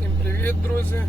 Всім привіт, друзі!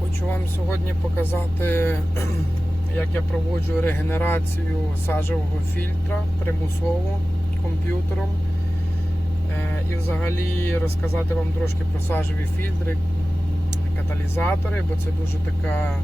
Хочу вам сьогодні показати, як я проводжу регенерацію сажевого фільтра примусово комп'ютером. Е, І взагалі розказати вам трошки про сажеві фільтри, каталізатори, бо це дуже така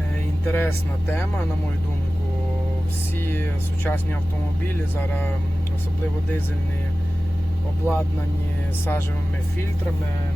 е, інтересна тема, на мою думку. Всі сучасні автомобілі зараз, особливо дизельні, обладнані сажевими фільтрами.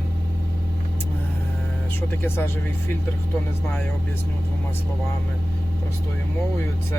Що таке сажевий фільтр, хто не знає, об'ясню двома словами простою мовою. Це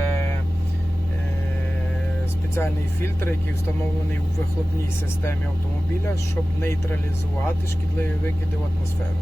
е, спеціальний фільтр, який встановлений у вихлопній системі автомобіля, щоб нейтралізувати шкідливі викиди в атмосферу.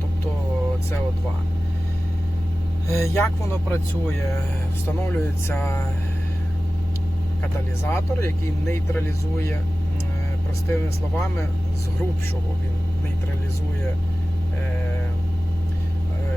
Тобто СО2. Е, Як воно працює? Встановлюється каталізатор, який нейтралізує, е, простими словами, з грубшого він нейтралізує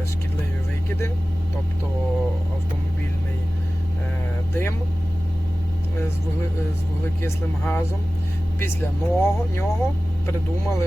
шкідливі викиди, тобто автомобільний е, дим е, з, вугле, е, з вуглекислим газом. Після нього, придумали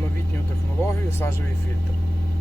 новітню технологію сажевий фільтр.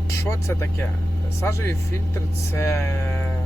Що це таке? Сажевий фільтр це е,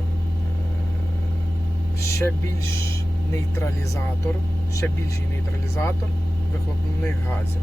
ще більш нейтралізатор, ще більший нейтралізатор вихлопних газів.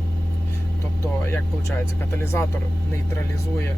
Тобто, як виходить, каталізатор нейтралізує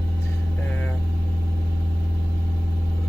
е,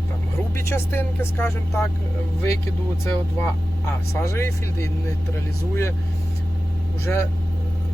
там, грубі частинки, скажімо так, викиду СО2, а сажевий фільтр нейтралізує вже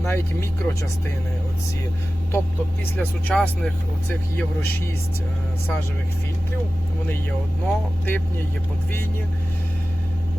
навіть мікрочастини. Оці. Тобто після сучасних оцих Євро 6 е, сажевих фільтрів, вони є однотипні, є подвійні,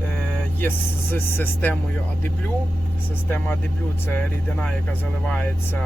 е, є з з системою ADBLU. Система ADBLU це рідина, яка заливається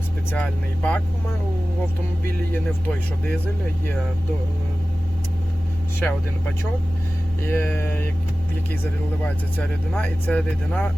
у спеціальний бак в автомобілі, є не в той, що дизель, є е, ще один бачок, в який заливається ця рідина, і ця рідина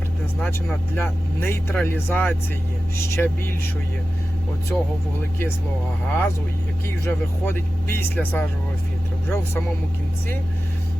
предназначена для нейтралізації ще більшої оцього вуглекислого газу, який вже виходить після сажового фільтру. Вже в самому кінці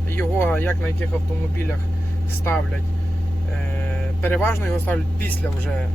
його, як на яких автомобілях ставлять, переважно його ставлять після вже е,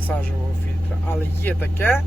сажового фільтра. Але є таке,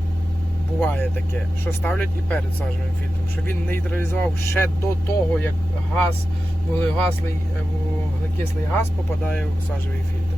буває таке, що ставлять і перед сажовим фільтром, що він нейтралізував ще до того, як газ, вуглекислий, е, вуглекислий газ попадає в сажовий фільтр.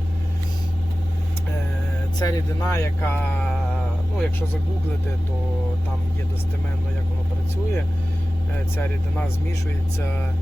Е, Це рідина, яка, ну, якщо загуглити, то там є достеменно, як воно працює. Е, Ця рідина змішується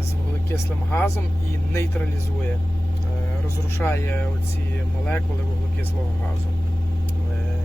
з вуглекислим газом і нейтралізує, е, розрушає оці молекули вуглекислого газу. Е,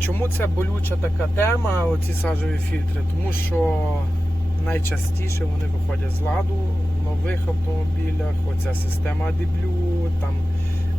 Чому це болюча така тема, оці сажові фільтри? Тому що найчастіше вони виходять з ладу в нових автомобілях. Оця система ADBLU, там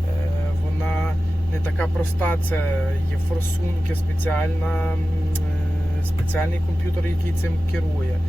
е, вона не така проста. Це є форсунки, спеціальна, е, спеціальний комп'ютер, який цим керує.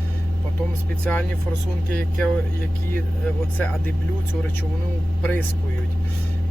Потім спеціальні форсунки, які, які е, оце ADBLU, цю речовину прискують.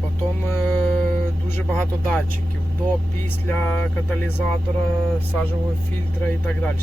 Потім е, дуже багато датчиків до, після каталізатора, сажевого фільтра і так далі.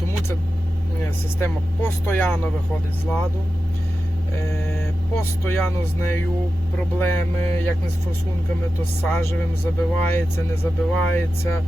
Тому ця е, система постійно виходить з ладу. Е, Постійно з нею проблеми, як не з форсунками, то з сажевим забивається, не забивається,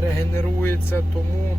регенерується. Тому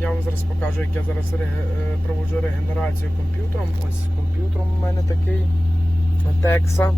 я вам зараз покажу, як я зараз е, проводжу регенерацію комп'ютером. Ось комп'ютером у мене такий Текса.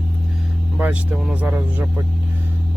Бачите, воно зараз вже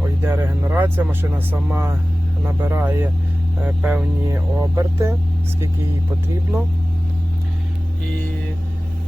йде регенерація, машина сама набирає е, певні оберти, скільки їй потрібно. І,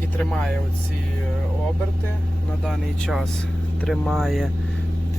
і тримає оці е, оберти. На даний час тримає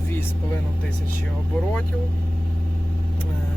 2,5 тисячі оборотів. Е,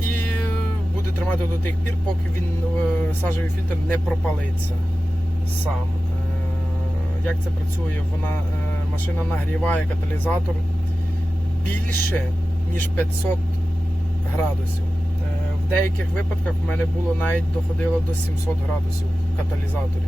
І буде тримати до тих пір, поки він е, сажевий фільтр не пропалиться сам. Е, Як це працює? Вона е, машина нагріває каталізатор більше ніж 500 градусів. В деяких випадках в мене було навіть доходило до 700 градусів в каталізаторі.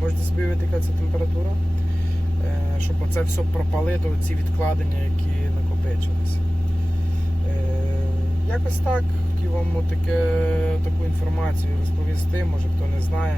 Можете собі яка це температура? Щоб оце все пропалити, ці відкладення, які накопичилися. Якось так хотів вам таке, таку інформацію розповісти, може хто не знає.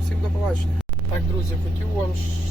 Всім до побачення. Так, друзі, хотів вам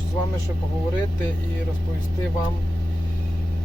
з вами ще поговорити і розповісти вам,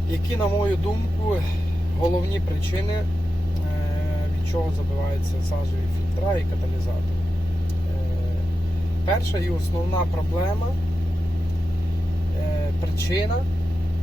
які, на мою думку, головні причини, е, від чого забиваються сажеві фільтра і каталізатори. Е, Перша і основна проблема, е, причина,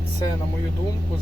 це, на мою думку, е,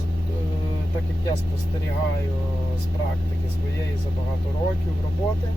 так як я спостерігаю з практики своєї за багато років роботи,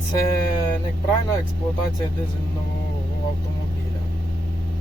це неправильна експлуатація дизельного автомобіля,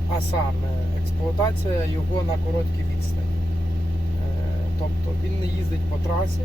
а саме експлуатація його на короткій відстані. Е, Тобто він не їздить по трасі,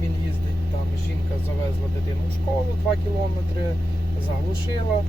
він їздить там, жінка завезла дитину в школу 2 кілометри, заглушила,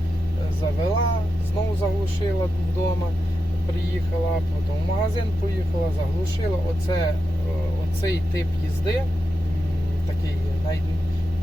завела, знову заглушила вдома, приїхала, потім в магазин поїхала, заглушила. Оце, е, оцей тип їзди, такий навіть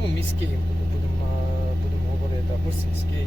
ну, міський, будемо, е, будемо говорити, або сільський,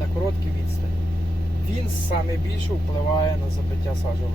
на короткій відстані. Він саме більше впливає на забиття фільтру.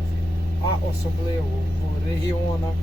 А особливо в регіонах,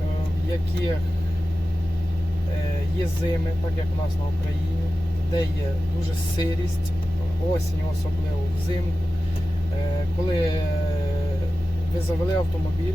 е, в яких є зими, так як у нас на Україні, де є дуже сирість, осінь особливо взимку. Е, Коли е, ви завели автомобіль,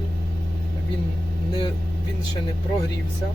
він, не, він ще не прогрівся,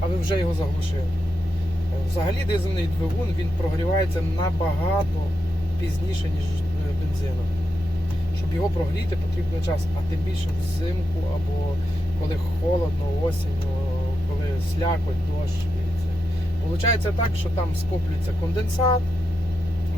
а ви вже його заглушили. Е, Взагалі дизельний двигун він прогрівається набагато пізніше, ніж бензиновий. Щоб його прогріти, потрібно час, а тим більше взимку або коли холодно, осінню, коли слякоть, дощ. Получається так, що там скоплюється конденсат,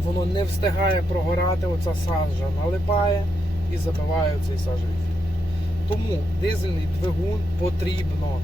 воно не встигає прогорати, оця сажа налипає і забиває цей сажевий фільтр. Тому дизельний двигун потрібно,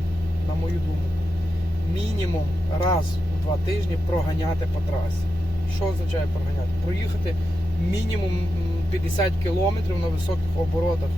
на мою думку, мінімум раз у два тижні проганяти по трасі. Що означає проганяти? Проїхати мінімум 50 кілометрів на високих оборотах.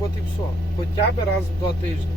От і все. Хоча б раз в два тижні.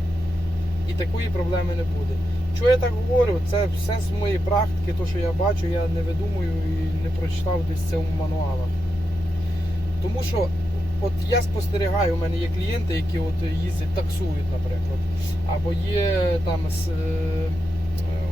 І такої проблеми не буде. Чого я так говорю? Це все з моєї практики, то що я бачу, я не видумую і не прочитав десь це в мануалах. Тому що от я спостерігаю, у мене є клієнти, які от їздять, таксують, наприклад. Або є там е,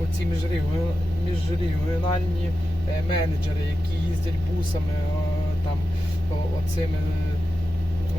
оці міжрегіональні е, менеджери, які їздять бусами, е, там оцими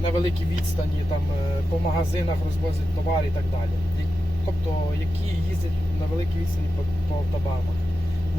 на великій відстані, там е, по магазинах розвозять товар і так далі. Тобто, які їздять на великій відстані по, по автобанах.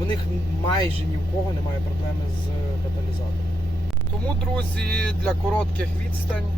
У них майже ні в кого немає проблеми з каталізатором. Тому, друзі, для коротких відстань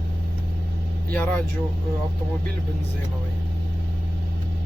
я раджу е, автомобіль бензиновий,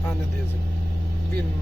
а не дизель. Він е,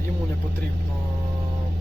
е, йому не потрібно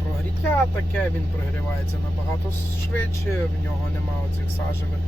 прогріття таке, він прогрівається набагато швидше, в нього немає оцих сажевих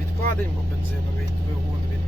відкладень, бо бензиновий двигун він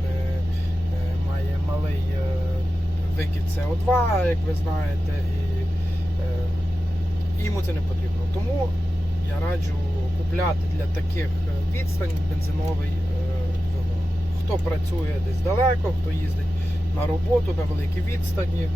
викид СО2, як ви знаєте, і е, йому це не потрібно. Тому я раджу купляти для таких е, відстань бензиновий е. Хто працює десь далеко, хто їздить на роботу на великій відстані,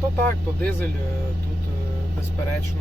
то так, то дизель тут безперечно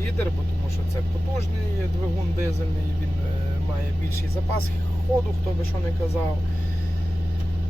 лідер, бо тому що це потужний двигун дизельний, він має більший запас ходу, хто би що не казав.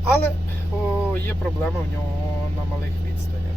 Але о, є проблема в нього на малих відстанях.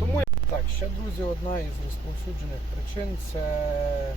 Тому так, ще друзі, одна із розповсюджених причин це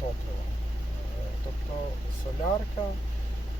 топливо. Е, Тобто солярка,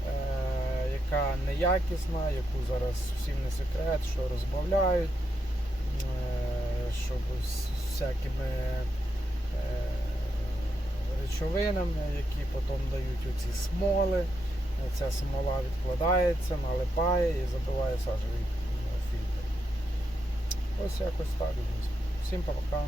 е, яка неякісна, яку зараз всім не секрет, що розбавляють, е, що з всякими речовинами, які потім дають оці смоли. Ця смола відкладається, налипає і забиває сажевий фільтр. Ось якось так. Всім пока.